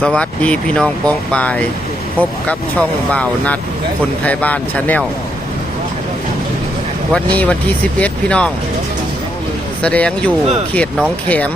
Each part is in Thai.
สวัสดีพี่น้องปองปาย พบกับช่องบ่าวนัดคนไทยบ้านชาแนลวันนี้วันที่ 11 พี่น้อง แสดงอยู่เขตหน้องแขม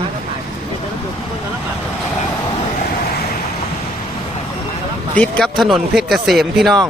ติดกับถนนเพชรเกษมพี่น้อง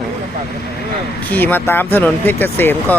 ขี่มาตามถนนเพชรเกษมก็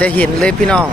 จะเห็นเลยพี่น้อง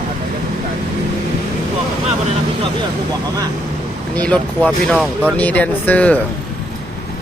บอกมาบนนั้นพี่ชอบพี่บอกเขามาอั นนี้รถครัวพี่น้อง ตอนนี้แดนเซอร์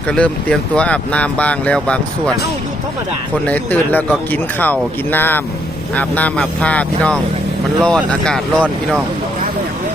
ก็เริ่มเตรียมตัวอาบน้ำบ้างแล้วบางส่วนเข้ายูธรรมดาคนไหนตื่นแล้วก็กินข้าวกินน้ำอาบน้ำอาบท่าพี่น้อง มันร้อนอากาศร้อนพี่น้อง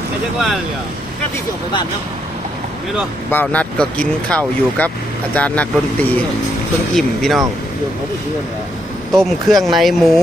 ไม่ใช่ว่าเลยก็ที่จะออกไปบ้านเนาะไม่รู้บ่าวนัดก็กินข้าวอยู่กับ อาจารย์นักดนตรีเพิ่งอิ่มพี่น้องอยู่เขาไม่เชื่อเลยต้มเครื่องในหมู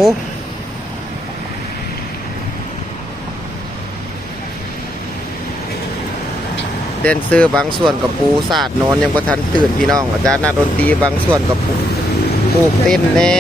แดนเซอร์บางส่วนกับปูศาสาดนอนยังประทันตื่นพี่น้อง อาจารย์นักดนตรีบางส่วนกับปูปลูกเต้นแน่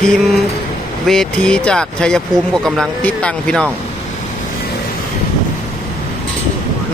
ทีมเวทีจากชัยภูมิก็กำลังติดตั้งพี่น้อง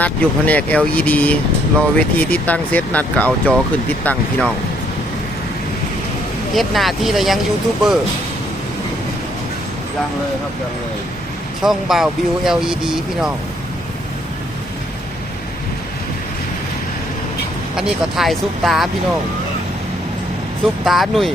นัดอยู่แผนก LED รอเวทีที่ตั้งเซตนัดก็เอาจอขึ้นที่ตั้งพี่น้องเฮ็ดหน้าที่ระยังยูทูบเบอร์ ยังเลยครับยังเลย ช่องบ่าวบิว LED พี่น้อง อันนี้ก็ถ่ายซุปตาพี่น้อง ซุปตาหนุ่ย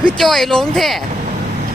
คือจ่อยลงแท้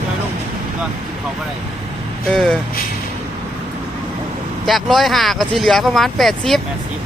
เดี๋ยวลงก่อนกินเขาก็ได้เออ จากร้อยหาก็สิเหลือประมาณแปดสิบแปดสิบ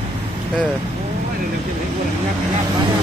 เออ โอ้ยเดี๋ยวกินให้คนนักนักมา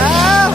อ้าว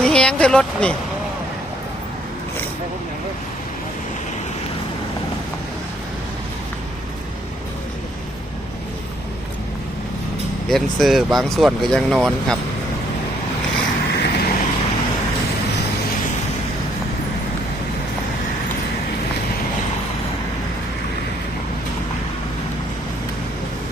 มีแหงเทรถนี่เดนเซอร์บางส่วนก็ยังนอนครับ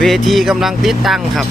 เวทีกำลังติดตั้งครับ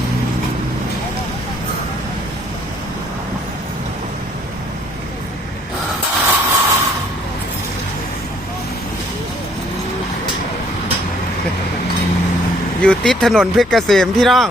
อยู่ติดถนนเพชรเกษมพี่น้อง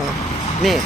นี่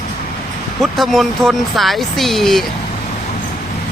พุทธมนทนสายสี่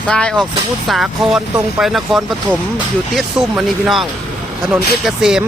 สายออกสมุทรสาครตรงไปนครปฐมอยู่ติดซุ่มอันนี้พี่น้อง ถนนเพชรเกษม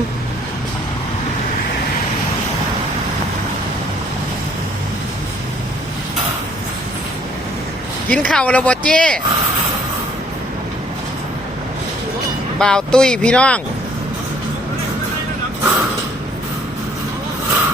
กินข้าวแล้วบ่เจ้บ่าวตุ้ยพี่น้อง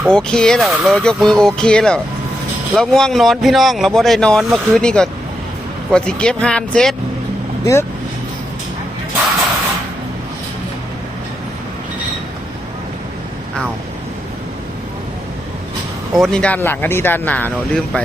โอเคแล้วเรายกมือโอเคแล้วเราง่วงนอนพี่น้อง เราบ่ได้นอนเมื่อคืนนี่ก็กว่าสิเก็บหานเซ็ตดึกอ้าโอ้นี่ด้านหลังอันนี้ด้านหน้าเนาะลืมไป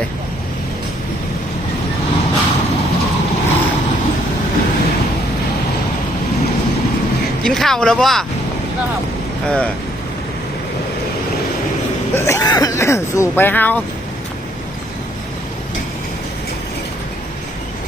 กินข้าวแล้วป่ะเออ สู่ไปเฮา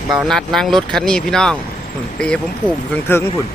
เบานัดนั่งรถคันนี้พี่น้องหุ่นเปย์ผมผูมถึงถึงๆผุ่น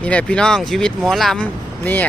นี่แหละพี่น้องชีวิตหมอลำเนี่ย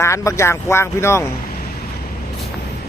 ร้านบางอย่างกว้างพี่น้อง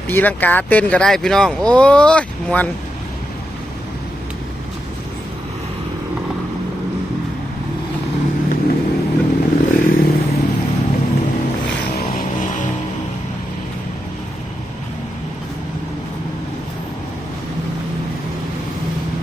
ตีลังกาเต้นก็ได้พี่น้อง โอ้ยมวน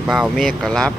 บ่าวเมฆก็รับ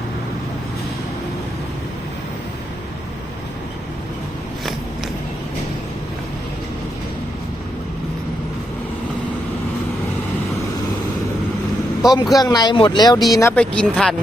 ต้มเครื่องในหมดแล้วดีนะไปกินทัน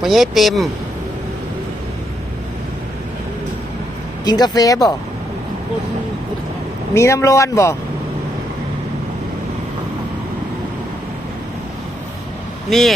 วันนี้เต็ม กินกาแฟบ่ มีน้ำร้อนบ่ นี่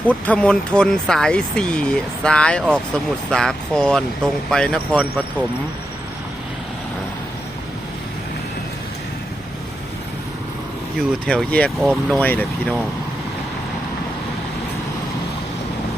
พุทธมณฑลสายสี่ซ้ายออกสมุทรสาคร ตรงไปนครปฐมอยู่แถวแยกอมน้อยเลยพี่น้อง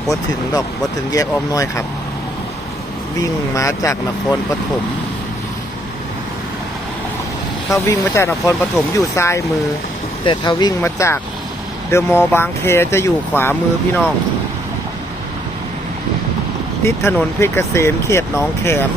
บ่ถึงดอกบ่ถึงแยกอมน้อยครับ วิ่งมาจากนครปฐม ถ้าวิ่งมาจากนครปฐมอยู่ซ้ายมือ แต่ถ้าวิ่งมาจากเดอะมอลล์บางแคจะอยู่ขวามือพี่น้อง ติดถนนเพชรเกษมเขตหนองแขม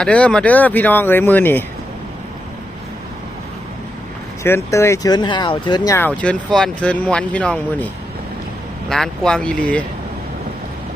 มาเด้อมาเด้อพี่น้องเอ้ยมือนี่ เชิญเตยเชิญห่าวเชิญเหยาวเชิญฟอนเชิญมวนพี่น้องมือนี่ร้านกวางอีหลี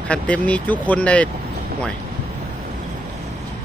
คันเต็มนี้จุกคนได้ห่วย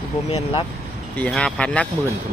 โบเมียนรักสี่ห้าพันรักหมื่นคน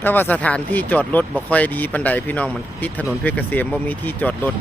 ถ้าว่าสถานที่จอดรถบ่ค่อยดีปันใดพี่น้องมันติดถนนเพชรเกษมบ่มีที่จอดรถ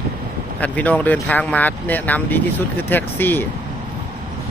คันพี่น้องเดินทางมาแนะนำดีที่สุดคือแท็กซี่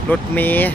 รถเมล์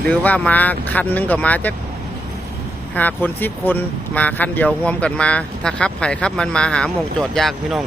หรือว่ามาคันหนึงก็มาจะห้าคนสิบคนมาคันเดียวรวมกันมา ถ้าขับไผ่ขับมันมาหาหมองจอดยากพี่น้อง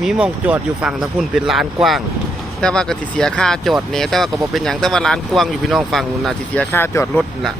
มีหมองจอดอยู่ฝั่งทางพุ่นเป็นลานกว้าง แต่ว่าก็สิเสียค่าจอดเนี่ยแต่ว่าก็บอกเป็นอย่างแต่ว่าลานกว้างอยู่พี่น้องฝั่งนู้นนะสิเสียค่าจอดรถนั่นล่ะ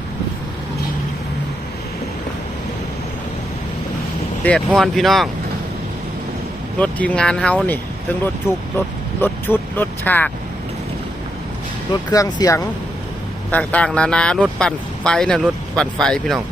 เดดฮอนพี่น้อง รถทีมงานเฮานี่ทั้งรถชุกรถรถชุดรถฉาก รถเครื่องเสียงต่างๆ นานารถปั่นไฟเนี่ยรถปั่นไฟพี่น้อง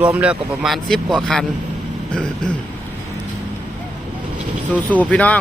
รวมๆแล้วก็ประมาณสิบกว่าคัน สู้ๆพี่น้อง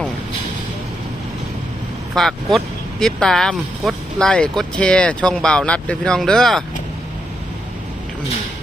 ฝากกดติดตามกดไลค์กดแชร์ช่องบ่าวนัดเด้อพี่น้องเด้อ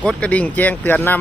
กดกระดิ่งแจ้งเตือนนำ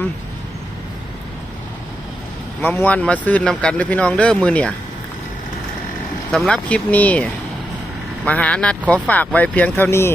มามวนมาซื้อนำกันเด้อพี่น้องเด้อมือเนี่ยสำหรับคลิปนี้ มหานัดขอฝากไว้เพียงเท่านี้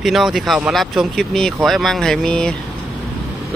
พี่น้องที่เข้ามารับชมคลิปนี้ขอให้มั่งให้มี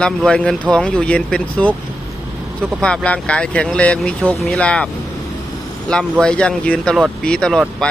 ร่ำรวยเงินทองอยู่เย็นเป็นสุข สุขภาพร่างกายแข็งแรงมีโชคมีลาบร่ำรวยยั่งยืนตลอดปีตลอดไป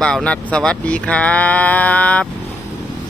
บ่าวนัดสวัสดีครับ